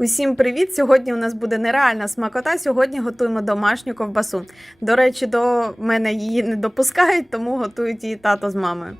Усім привіт! Сьогодні у нас буде нереальна смакота. Сьогодні готуємо домашню ковбасу. До речі, до мене її не допускають, тому готують її тато з мамою.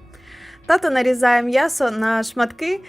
Тато нарізає м'ясо на шматки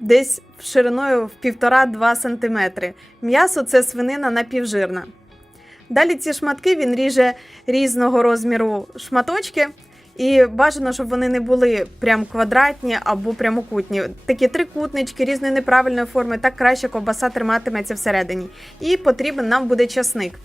десь шириною в 1,5-2 см. М'ясо це свинина напівжирна. Далі ці шматки він ріже різного розміру шматочки. І бажано, щоб вони не були прям квадратні або прямокутні. Такі трикутнички різної неправильної форми, так краще ковбаса триматиметься всередині. І потрібен нам буде часник.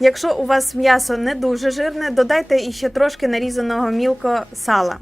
Якщо у вас м'ясо не дуже жирне, додайте іще трошки нарізаного мілко сала.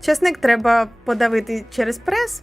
Часник треба подавити через прес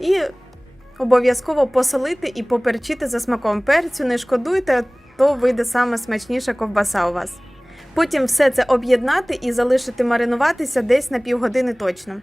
і обов'язково посолити і поперчити за смаком перцю. Не шкодуйте, то вийде саме смачніша ковбаса у вас. Потім все це об'єднати і залишити маринуватися десь на півгодини точно.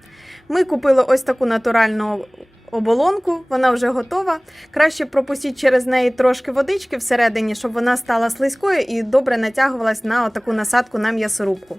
Ми купили ось таку натуральну оболонку, вона вже готова. Краще пропустіть через неї трошки водички всередині, щоб вона стала слизькою і добре натягувалась на таку насадку на м'ясорубку.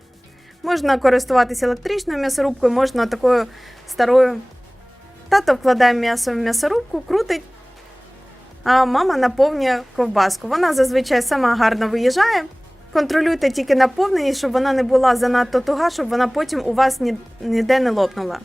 Можна користуватися електричною м'ясорубкою, можна такою старою. Тато вкладає м'ясо в м'ясорубку, крутить, а мама наповнює ковбаску. Вона зазвичай сама гарно виїжджає. Контролюйте тільки наповненість, щоб вона не була занадто туга, щоб вона потім у вас ні- ніде не лопнула.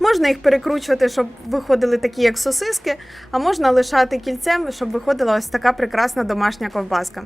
Можна їх перекручувати, щоб виходили такі, як сосиски, а можна лишати кільцем, щоб виходила ось така прекрасна домашня ковбаска.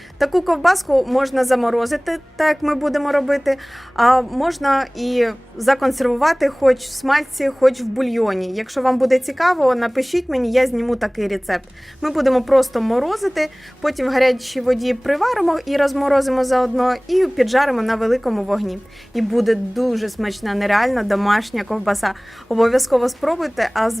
Таку ковбаску можна заморозити, так як ми будемо робити, а можна і законсервувати хоч в смальці, хоч в бульйоні. Якщо вам буде цікаво, напишіть мені, я зніму такий рецепт. Ми будемо просто морозити, потім в гарячій воді приваримо і розморозимо заодно, і піджаримо на великому вогні. І буде дуже смачна, нереальна домашня ковбаса. Обов'язково спробуйте. А з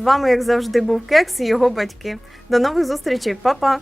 вами, як завжди, був Кекс і його батьки. До нових зустрічей, Па-па!